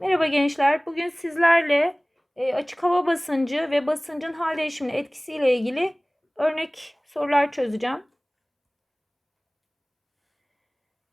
Merhaba gençler. Bugün sizlerle e, açık hava basıncı ve basıncın hal değişimine etkisiyle ilgili örnek sorular çözeceğim.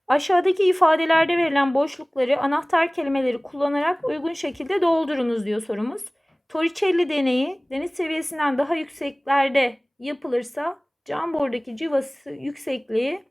Aşağıdaki ifadelerde verilen boşlukları anahtar kelimeleri kullanarak uygun şekilde doldurunuz diyor sorumuz. Torricelli deneyi deniz seviyesinden daha yükseklerde yapılırsa cam bordaki cıvası yüksekliği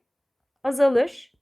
azalır.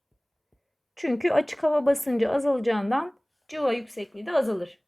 Çünkü açık hava basıncı azalacağından cıva yüksekliği de azalır.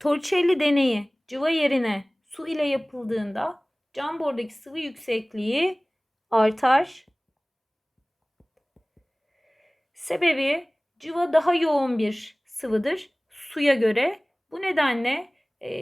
Torricelli deneyi cıva yerine su ile yapıldığında cam bordaki sıvı yüksekliği artar. Sebebi cıva daha yoğun bir sıvıdır suya göre. Bu nedenle e,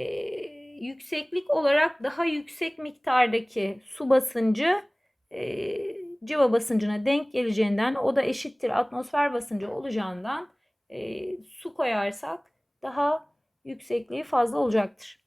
yükseklik olarak daha yüksek miktardaki su basıncı e, cıva basıncına denk geleceğinden o da eşittir atmosfer basıncı olacağından e, su koyarsak daha yüksekliği fazla olacaktır.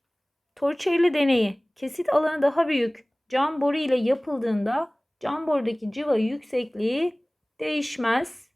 Torricelli deneyi kesit alanı daha büyük cam boru ile yapıldığında cam borudaki cıva yüksekliği değişmez.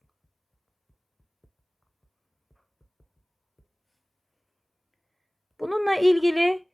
Bununla ilgili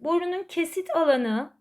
borunun kesit alanı,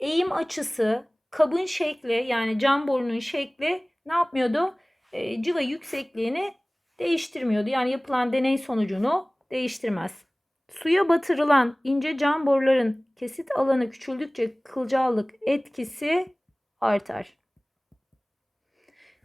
eğim açısı, kabın şekli yani cam borunun şekli ne yapmıyordu? E, cıva yüksekliğini değiştirmiyordu. Yani yapılan deney sonucunu değiştirmez. Suya batırılan ince cam boruların kesit alanı küçüldükçe kılcallık etkisi artar.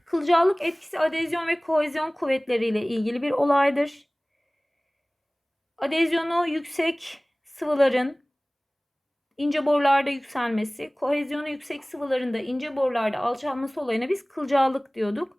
Kılcallık etkisi adezyon ve kohezyon kuvvetleriyle ilgili bir olaydır. Adezyonu yüksek sıvıların ince borularda yükselmesi, kohezyonu yüksek sıvıların da ince borularda alçalması olayına biz kılcallık diyorduk.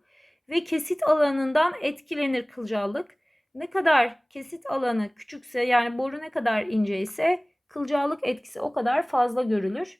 Ve kesit alanından etkilenir kılcallık. Ne kadar kesit alanı küçükse yani boru ne kadar ince ise kılcallık etkisi o kadar fazla görülür.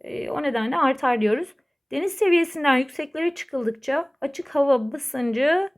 E, o nedenle artar diyoruz. Deniz seviyesinden yükseklere çıkıldıkça açık hava basıncı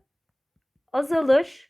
azalır.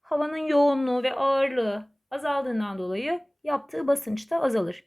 Havanın yoğunluğu ve ağırlığı azaldığından dolayı yaptığı basınç da azalır.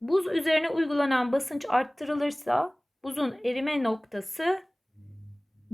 Buz üzerine uygulanan basınç arttırılırsa buzun erime noktası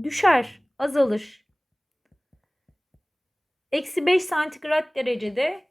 düşer, azalır. Eksi 5 santigrat derecede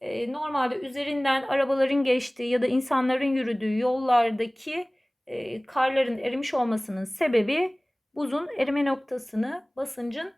e, normalde üzerinden arabaların geçtiği ya da insanların yürüdüğü yollardaki e, karların erimiş olmasının sebebi buzun erime noktasını basıncın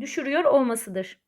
düşürüyor olmasıdır.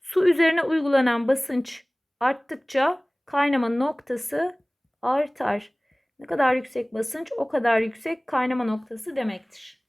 Su üzerine uygulanan basınç arttıkça kaynama noktası artar. Ne kadar yüksek basınç o kadar yüksek kaynama noktası demektir.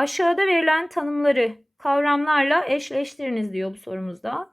Aşağıda verilen tanımları kavramlarla eşleştiriniz diyor bu sorumuzda.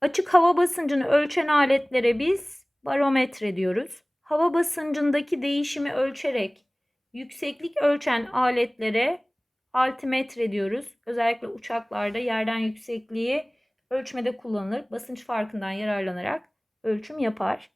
Açık hava basıncını ölçen aletlere biz barometre diyoruz. Hava basıncındaki değişimi ölçerek yükseklik ölçen aletlere altimetre diyoruz. Özellikle uçaklarda yerden yüksekliği ölçmede kullanılır. Basınç farkından yararlanarak ölçüm yapar.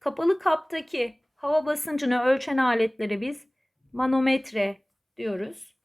Kapalı kaptaki hava basıncını ölçen aletlere biz manometre diyoruz.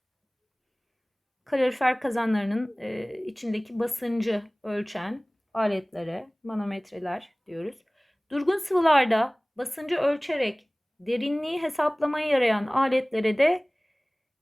Kalorifer kazanlarının e, içindeki basıncı ölçen aletlere manometreler diyoruz. Durgun sıvılarda basıncı ölçerek derinliği hesaplamaya yarayan aletlere de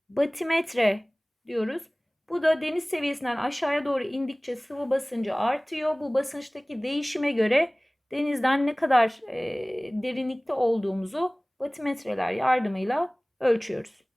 batimetre diyoruz. Bu da deniz seviyesinden aşağıya doğru indikçe sıvı basıncı artıyor. Bu basınçtaki değişime göre denizden ne kadar e, derinlikte olduğumuzu batimetreler yardımıyla ölçüyoruz.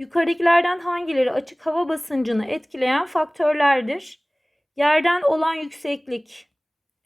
Yukarıdakilerden hangileri açık hava basıncını etkileyen faktörlerdir? Yerden olan yükseklik.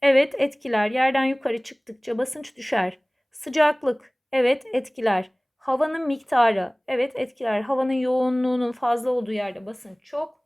Evet etkiler. Yerden yukarı çıktıkça basınç düşer. Sıcaklık. Evet etkiler. Havanın miktarı. Evet etkiler. Havanın yoğunluğunun fazla olduğu yerde basınç çok.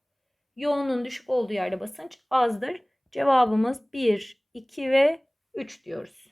Yoğunluğun düşük olduğu yerde basınç azdır. Cevabımız 1, 2 ve 3 diyoruz.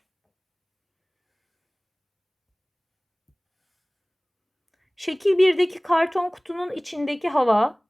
Şekil 1'deki karton kutunun içindeki hava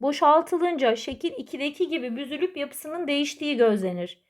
boşaltılınca şekil 2'deki gibi büzülüp yapısının değiştiği gözlenir.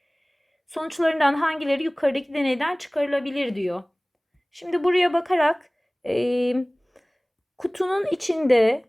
Sonuçlarından hangileri yukarıdaki deneyden çıkarılabilir diyor. Şimdi buraya bakarak e, kutunun içinde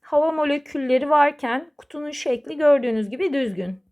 hava molekülleri varken kutunun şekli gördüğünüz gibi düzgün.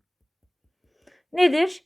nedir?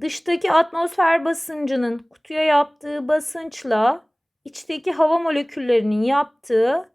Dıştaki atmosfer basıncının kutuya yaptığı basınçla içteki hava moleküllerinin yaptığı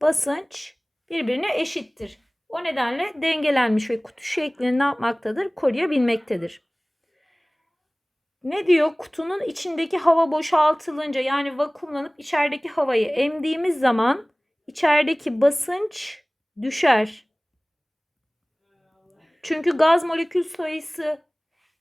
basınç birbirine eşittir. O nedenle dengelenmiş ve kutu şeklini ne yapmaktadır? Koruyabilmektedir. Ne diyor? Kutunun içindeki hava boşaltılınca yani vakumlanıp içerideki havayı emdiğimiz zaman içerideki basınç düşer. Çünkü gaz molekül sayısı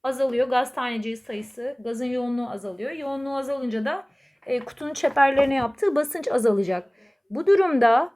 azalıyor. Gaz taneciği sayısı, gazın yoğunluğu azalıyor. Yoğunluğu azalınca da e, kutunun çeperlerine yaptığı basınç azalacak. Bu durumda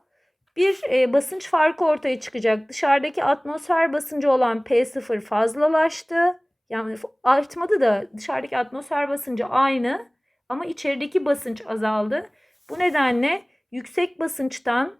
bir e, basınç farkı ortaya çıkacak. Dışarıdaki atmosfer basıncı olan P0 fazlalaştı. Yani artmadı da dışarıdaki atmosfer basıncı aynı ama içerideki basınç azaldı. Bu nedenle yüksek basınçtan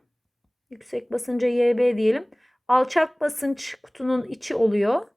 yüksek basınca YB diyelim. Alçak basınç kutunun içi oluyor.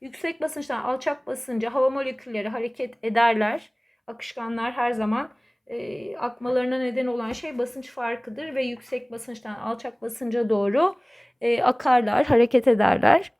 Yüksek basınçtan alçak basınca hava molekülleri hareket ederler. Akışkanlar her zaman e, akmalarına neden olan şey basınç farkıdır ve yüksek basınçtan alçak basınca doğru e, akarlar, hareket ederler.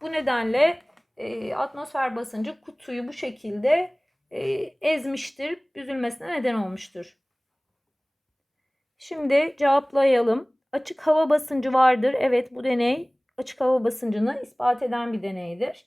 Bu nedenle e, atmosfer basıncı kutuyu bu şekilde e, ezmiştir, büzülmesine neden olmuştur. Şimdi cevaplayalım. Açık hava basıncı vardır. Evet bu deney açık hava basıncını ispat eden bir deneydir.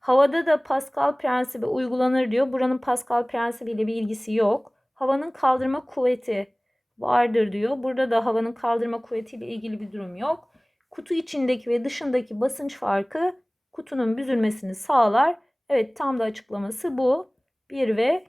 Havada da Pascal prensibi uygulanır diyor. Buranın Pascal prensibiyle bir ilgisi yok. Havanın kaldırma kuvveti vardır diyor. Burada da havanın kaldırma kuvvetiyle ilgili bir durum yok. Kutu içindeki ve dışındaki basınç farkı kutunun büzülmesini sağlar. Evet tam da açıklaması bu. 1 ve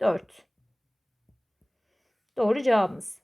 4. Doğru cevabımız.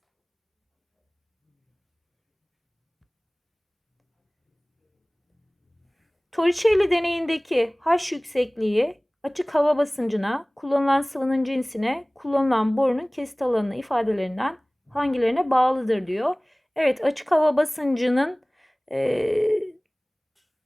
Torricelli deneyindeki H yüksekliği açık hava basıncına, kullanılan sıvının cinsine, kullanılan borunun kesit alanına ifadelerinden hangilerine bağlıdır diyor. Evet açık hava basıncının e,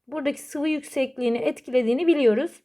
buradaki sıvı yüksekliğini etkilediğini biliyoruz.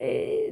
E,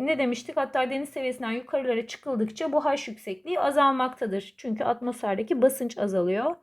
ne demiştik? Hatta deniz seviyesinden yukarılara çıkıldıkça bu H yüksekliği azalmaktadır. Çünkü atmosferdeki basınç azalıyor.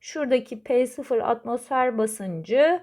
Şuradaki P0 atmosfer basıncı,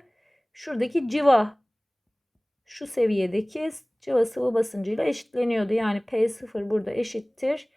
şuradaki civa şu seviyedeki cıva sıvı basıncıyla eşitleniyordu. Yani P0 burada eşittir.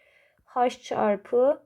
H çarpı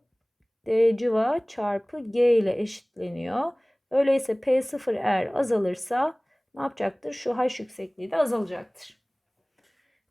D civa çarpı G ile eşitleniyor. Öyleyse P0 eğer azalırsa ne yapacaktır? Şu H yüksekliği de azalacaktır.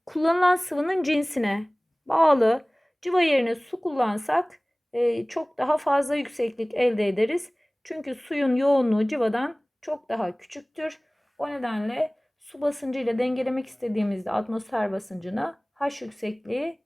Kullanılan sıvının cinsine bağlı civa yerine su kullansak e, çok daha fazla yükseklik elde ederiz. Çünkü suyun yoğunluğu civadan çok daha küçüktür. O nedenle su basıncı ile dengelemek istediğimizde atmosfer basıncını H yüksekliği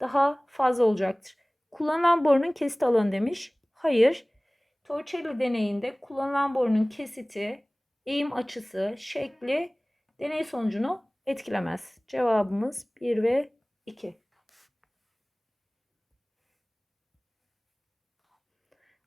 daha fazla olacaktır. Kullanılan borunun kesit alanı demiş. Hayır. Torricelli deneyinde kullanılan borunun kesiti, eğim açısı, şekli deney sonucunu etkilemez. Cevabımız 1 ve 2.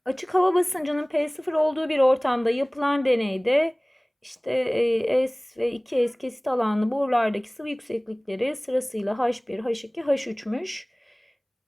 Açık hava basıncının P0 olduğu bir ortamda yapılan deneyde işte S ve 2S kesit alanlı borulardaki sıvı yükseklikleri sırasıyla H1, H2, H3'müş.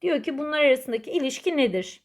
Diyor ki bunlar arasındaki ilişki nedir?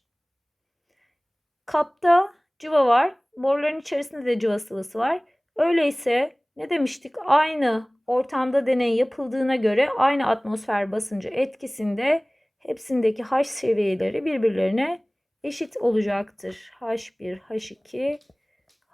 Kapta cıva var. Boruların içerisinde de cıva sıvısı var. Öyleyse ne demiştik? Aynı ortamda deney yapıldığına göre aynı atmosfer basıncı etkisinde hepsindeki H seviyeleri birbirlerine eşit olacaktır. H1, H2,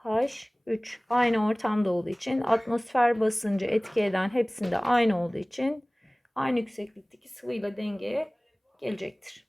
H3 aynı ortamda olduğu için atmosfer basıncı etki eden hepsinde aynı olduğu için aynı yükseklikteki sıvıyla dengeye gelecektir.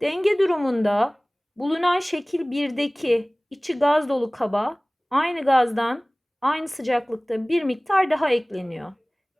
Denge durumunda bulunan şekil 1'deki içi gaz dolu kaba aynı gazdan aynı sıcaklıkta bir miktar daha ekleniyor.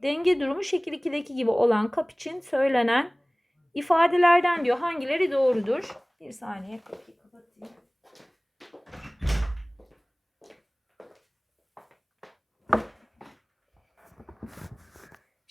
Denge durumu şekil 2'deki gibi olan kap için söylenen ifadelerden diyor hangileri doğrudur? Bir saniye kapıyı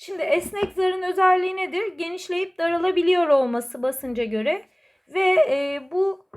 Şimdi esnek zarın özelliği nedir? Genişleyip daralabiliyor olması basınca göre ve e, bu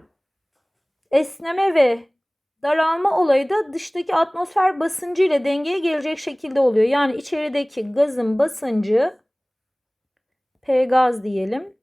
esneme ve daralma olayı da dıştaki atmosfer basıncı ile dengeye gelecek şekilde oluyor. Yani içerideki gazın basıncı P gaz diyelim.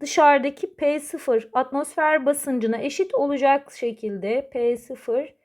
Dışarıdaki P0 atmosfer basıncına eşit olacak şekilde P0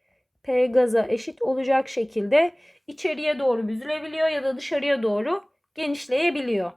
P gaza eşit olacak şekilde içeriye doğru büzülebiliyor ya da dışarıya doğru genişleyebiliyor.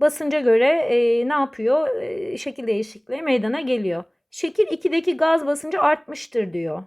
Basınca göre e, ne yapıyor? E, şekil değişikliği meydana geliyor. Şekil 2'deki gaz basıncı artmıştır diyor.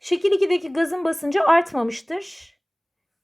Şekil 2'deki gazın basıncı artmamıştır.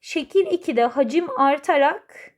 Şekil 2'de hacim artarak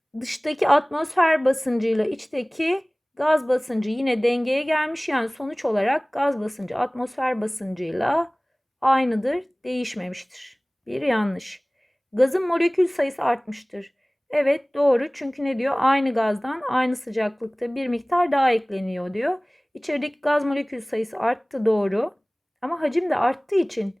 dıştaki atmosfer basıncıyla içteki gaz basıncı yine dengeye gelmiş. Yani sonuç olarak gaz basıncı atmosfer basıncıyla aynıdır, değişmemiştir. Bir yanlış. Gazın molekül sayısı artmıştır. Evet doğru çünkü ne diyor? Aynı gazdan aynı sıcaklıkta bir miktar daha ekleniyor diyor. İçerideki gaz molekül sayısı arttı doğru. Ama hacim de arttığı için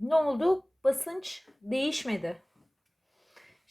ne oldu? Basınç değişmedi.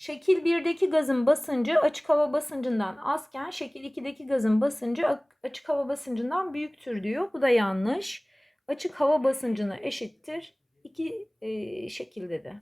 Şekil 1'deki gazın basıncı açık hava basıncından azken şekil 2'deki gazın basıncı açık hava basıncından büyüktür diyor. Bu da yanlış. Açık hava basıncına eşittir. İki e, şekilde de.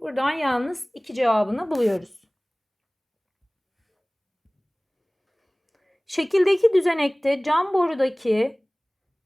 Buradan yalnız iki cevabını buluyoruz. Şekildeki düzenekte cam borudaki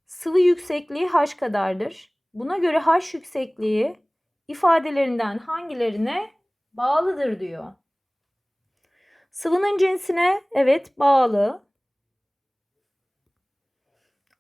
sıvı yüksekliği h kadardır. Buna göre h yüksekliği ifadelerinden hangilerine bağlıdır diyor. Sıvının cinsine evet bağlı.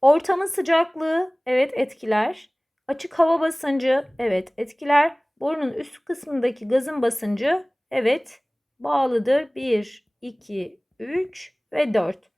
Ortamın sıcaklığı evet etkiler. Açık hava basıncı evet etkiler. Borunun üst kısmındaki gazın basıncı evet bağlıdır. 1, 2, 3 ve 4.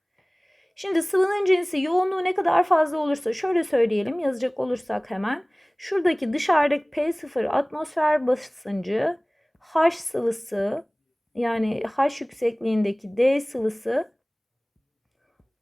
Şimdi sıvının cinsi yoğunluğu ne kadar fazla olursa şöyle söyleyelim yazacak olursak hemen. Şuradaki dışarıdaki P0 atmosfer basıncı H sıvısı yani H yüksekliğindeki D sıvısı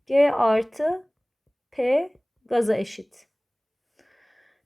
G artı P gaza eşit.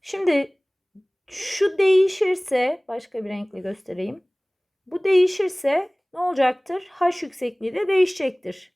Şimdi şu değişirse başka bir renkle göstereyim. Bu değişirse ne olacaktır? H yüksekliği de değişecektir.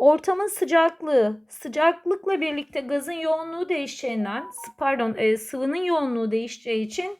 Ortamın sıcaklığı, sıcaklıkla birlikte gazın yoğunluğu değişeceğinden, pardon e, sıvının yoğunluğu değişeceği için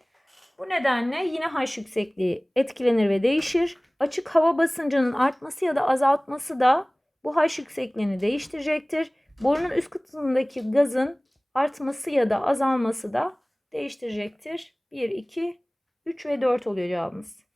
bu nedenle yine H yüksekliği etkilenir ve değişir. Açık hava basıncının artması ya da azaltması da bu H yüksekliğini değiştirecektir. Borunun üst kısmındaki gazın artması ya da azalması da değiştirecektir. 1, 2, 3 ve 4 oluyor cevabımız.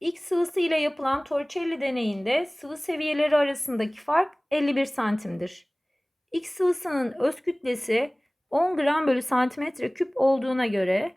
X sıvısı ile yapılan Torricelli deneyinde sıvı seviyeleri arasındaki fark 51 santimdir. X sıvısının öz kütlesi 10 gram bölü santimetre küp olduğuna göre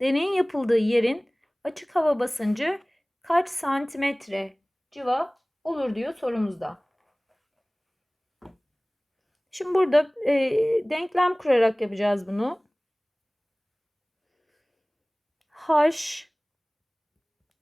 deneyin yapıldığı yerin açık hava basıncı kaç santimetre civa olur diyor sorumuzda. Şimdi burada e, denklem kurarak yapacağız bunu. H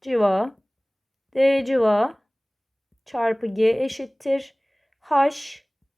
civa D civa çarpı G eşittir. H,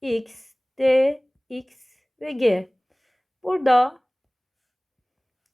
X, D, X ve G. Burada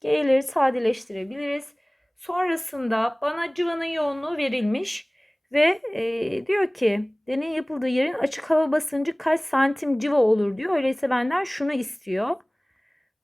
G'leri sadeleştirebiliriz. Sonrasında bana civanın yoğunluğu verilmiş ve e, diyor ki deney yapıldığı yerin açık hava basıncı kaç santim civa olur diyor. Öyleyse benden şunu istiyor.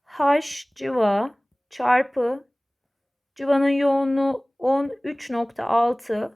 H civa çarpı civanın yoğunluğu 13.6.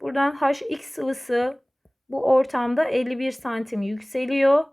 Buradan HX sıvısı bu ortamda 51 santim yükseliyor.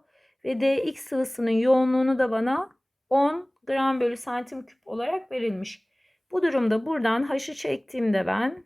Ve DX sıvısının yoğunluğunu da bana 10 gram bölü santim küp olarak verilmiş. Bu durumda buradan H'ı çektiğimde ben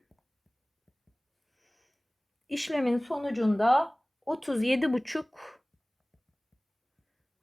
işlemin sonucunda 37,5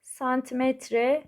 santimetre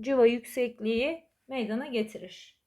civa yüksekliği meydana getirir.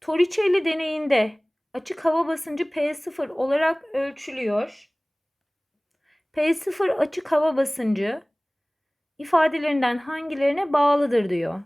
Torricelli deneyinde açık hava basıncı P0 olarak ölçülüyor. P0 açık hava basıncı ifadelerinden hangilerine bağlıdır diyor.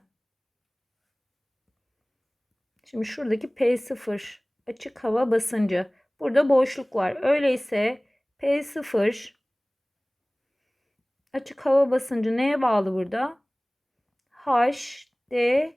Şimdi şuradaki P0 açık hava basıncı. Burada boşluk var. Öyleyse P0 açık hava basıncı neye bağlı burada? H, D,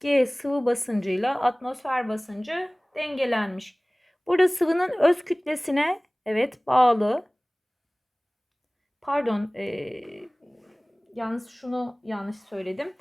G sıvı basıncıyla atmosfer basıncı dengelenmiş. Burada sıvının öz kütlesine evet bağlı. pardon e, yalnız şunu yanlış söyledim.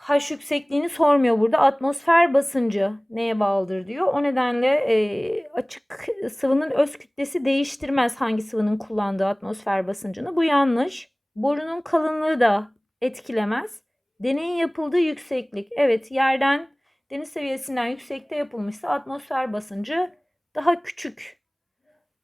H yüksekliğini sormuyor burada. Atmosfer basıncı neye bağlıdır diyor. O nedenle e, açık sıvının öz kütlesi değiştirmez hangi sıvının kullandığı atmosfer basıncını. Bu yanlış. Borunun kalınlığı da etkilemez. Deneyin yapıldığı yükseklik. Evet yerden deniz seviyesinden yüksekte yapılmışsa atmosfer basıncı daha küçük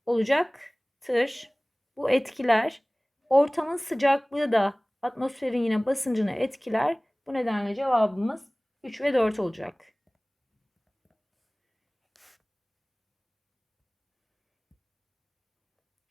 olacaktır. Bu etkiler. Ortamın sıcaklığı da atmosferin yine basıncını etkiler. Bu nedenle cevabımız 3 ve 4 olacak.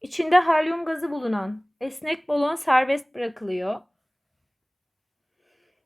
İçinde helyum gazı bulunan esnek balon serbest bırakılıyor.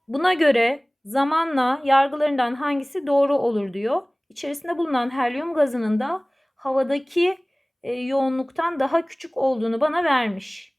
Buna göre zamanla yargılarından hangisi doğru olur diyor. İçerisinde bulunan helyum gazının da havadaki e, yoğunluktan daha küçük olduğunu bana vermiş.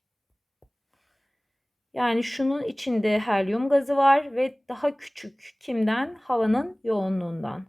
Yani şunun içinde helyum gazı var ve daha küçük kimden? Havanın yoğunluğundan.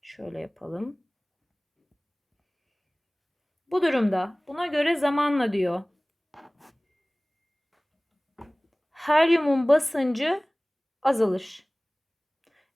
Şöyle yapalım. Bu durumda buna göre zamanla diyor. Helyumun basıncı azalır.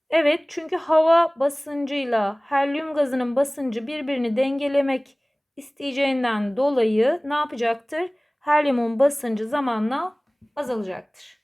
Evet çünkü hava basıncıyla helyum gazının basıncı birbirini dengelemek isteyeceğinden dolayı ne yapacaktır? Helyumun basıncı zamanla azalacaktır.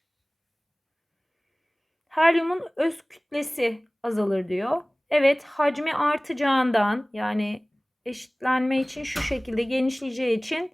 Helyumun öz kütlesi azalır diyor. Evet hacmi artacağından yani eşitlenme için şu şekilde genişleyeceği için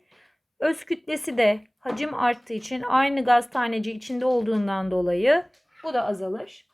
öz kütlesi de hacim arttığı için aynı gaz taneci içinde olduğundan dolayı bu da azalır.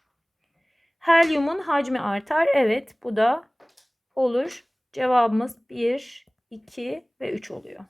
Helyumun hacmi artar. Evet bu da olur. Cevabımız 1, 2 ve 3 oluyor.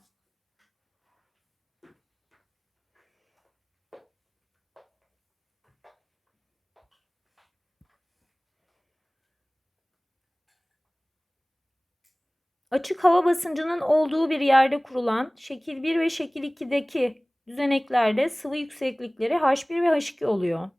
Açık hava basıncının olduğu bir yerde kurulan şekil 1 ve şekil 2'deki düzeneklerde sıvı yükseklikleri H1 ve H2 oluyor.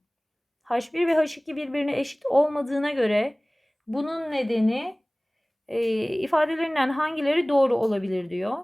H1 ve H2 birbirine eşit olmadığına göre bunun nedeni e, ifadelerinden hangileri doğru olabilir diyor.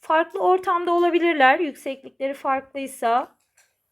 Farklı ortamda olabilirler. Yükseklikleri farklıysa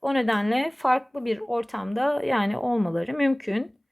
o nedenle farklı bir ortamda yani olmaları mümkün.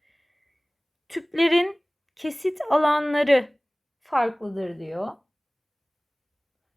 Tüplerin kesit alanları farklıdır diyor.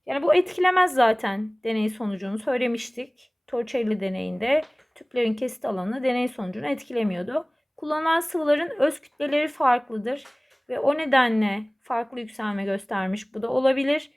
Yani bu etkilemez zaten deney sonucunu söylemiştik. Torricelli deneyinde tüplerin kesit alanı deney sonucunu etkilemiyordu. Kullanılan sıvıların öz kütleleri farklıdır ve o nedenle farklı yükselme göstermiş. Bu da olabilir.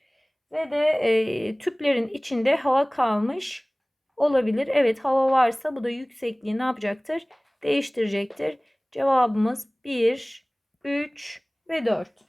Ve de e, tüplerin içinde hava kalmış olabilir. Evet hava varsa bu da yüksekliği ne yapacaktır? Değiştirecektir. Cevabımız 1, 3 ve 4.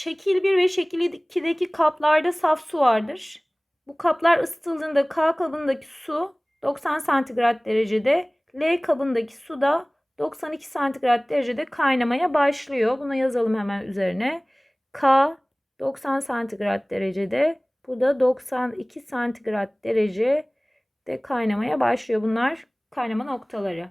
Şekil 1 ve şekil 2'deki kaplarda saf su vardır. Bu kaplar ısıtıldığında K kabındaki su 90 santigrat derecede, L kabındaki su da 92 santigrat derecede kaynamaya başlıyor. Bunu yazalım hemen üzerine. K 90 santigrat derecede, bu da 92 santigrat derecede kaynamaya başlıyor. Bunlar kaynama noktaları.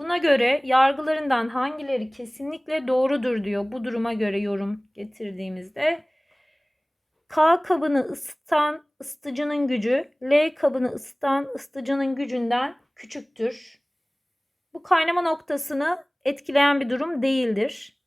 Buna göre yargılarından hangileri kesinlikle doğrudur diyor bu duruma göre yorum getirdiğimizde. K kabını ısıtan ısıtıcının gücü L kabını ısıtan ısıtıcının gücünden küçüktür. Bu kaynama noktasını etkileyen bir durum değildir.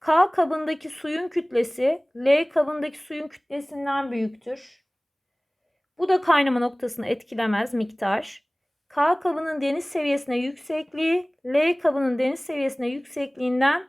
K kabındaki suyun kütlesi L kabındaki suyun kütlesinden büyüktür. Bu da kaynama noktasını etkilemez miktar. K kabının deniz seviyesine yüksekliği L kabının deniz seviyesine yüksekliğinden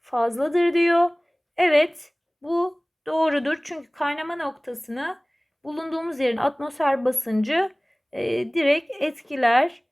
fazladır diyor. Evet bu doğrudur. Çünkü kaynama noktasını bulunduğumuz yerin atmosfer basıncı e, direkt etkiler.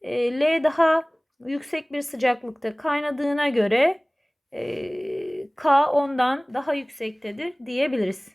E, L daha yüksek bir sıcaklıkta kaynadığına göre e, K ondan daha yüksektedir diyebiliriz.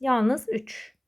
Yalnız 3.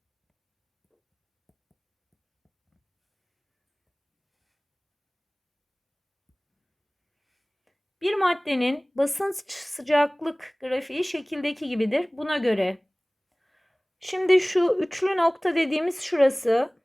Bir maddenin basınç sıcaklık grafiği şekildeki gibidir. Buna göre şimdi şu üçlü nokta dediğimiz şurası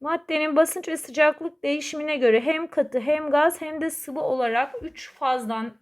Maddenin basınç ve sıcaklık değişimine göre hem katı hem gaz hem de sıvı olarak 3 fazdan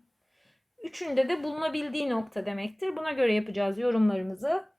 üçünde de bulunabildiği nokta demektir. Buna göre yapacağız yorumlarımızı.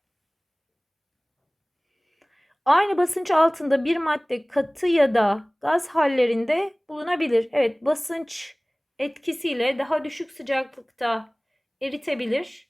Aynı basınç altında bir madde katı ya da gaz hallerinde bulunabilir. Evet basınç etkisiyle daha düşük sıcaklıkta eritebilir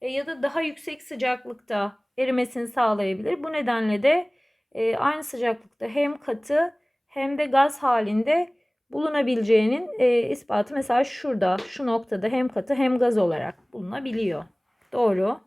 e, ya da daha yüksek sıcaklıkta erimesini sağlayabilir. Bu nedenle de e, aynı sıcaklıkta hem katı hem de gaz halinde bulunabileceğinin e, ispatı mesela şurada şu noktada hem katı hem gaz olarak bulunabiliyor. Doğru.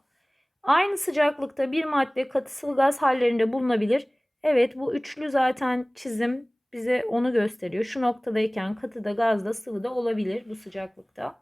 Aynı sıcaklıkta bir madde katı sıvı gaz hallerinde bulunabilir. Evet bu üçlü zaten çizim bize onu gösteriyor. Şu noktadayken katıda gazda sıvıda olabilir bu sıcaklıkta.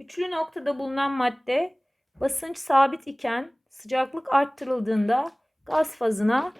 Üçlü noktada bulunan madde basınç sabit iken sıcaklık arttırıldığında gaz fazına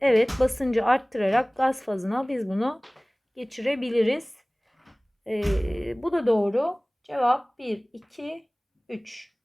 evet basıncı arttırarak gaz fazına biz bunu geçirebiliriz. Ee, bu da doğru. Cevap 1, 2, 3.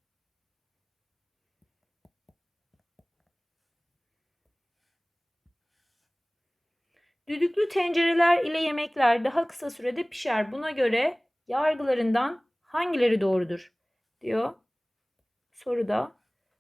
Düdüklü tencereler ile yemekler daha kısa sürede pişer. Buna göre yargılarından hangileri doğrudur? diyor soruda.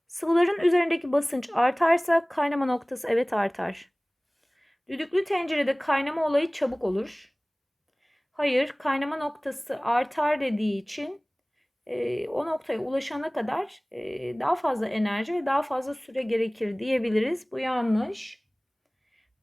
Sıvıların üzerindeki basınç artarsa kaynama noktası evet artar. Düdüklü tencerede kaynama olayı çabuk olur. Hayır, kaynama noktası artar dediği için e, o noktaya ulaşana kadar e, daha fazla enerji ve daha fazla süre gerekir diyebiliriz. Bu yanlış.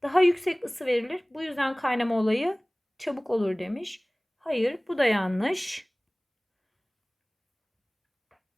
Daha yüksek ısı verilir. Bu yüzden kaynama olayı çabuk olur demiş. Hayır, bu da yanlış.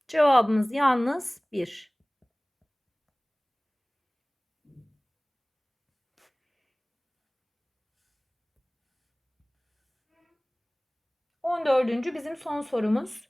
Cevabımız yalnız 1. On dördüncü bizim son sorumuz.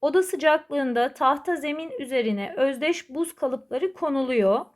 Oda sıcaklığında tahta zemin üzerine özdeş buz kalıpları konuluyor.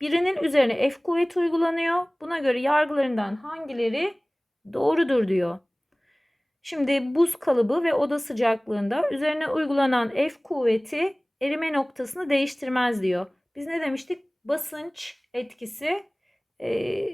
Birinin üzerine F kuvveti uygulanıyor. Buna göre yargılarından hangileri doğrudur diyor. Şimdi buz kalıbı ve oda sıcaklığında üzerine uygulanan F kuvveti erime noktasını değiştirmez diyor. Biz ne demiştik? Basınç etkisi e,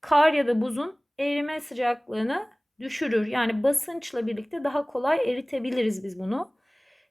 kar ya da buzun erime sıcaklığını düşürür. Yani basınçla birlikte daha kolay eritebiliriz biz bunu.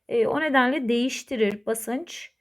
E, o nedenle değiştirir basınç.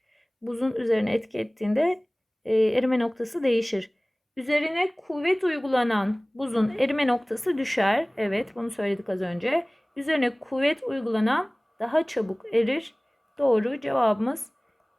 Buzun üzerine etki ettiğinde e, erime noktası değişir. Üzerine kuvvet uygulanan buzun erime noktası düşer. Evet bunu söyledik az önce. Üzerine kuvvet uygulanan daha çabuk erir. Doğru cevabımız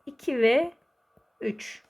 2 ve 3.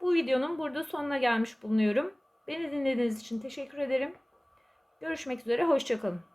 Bu videonun burada sonuna gelmiş bulunuyorum. Beni dinlediğiniz için teşekkür ederim. Görüşmek üzere, hoşçakalın.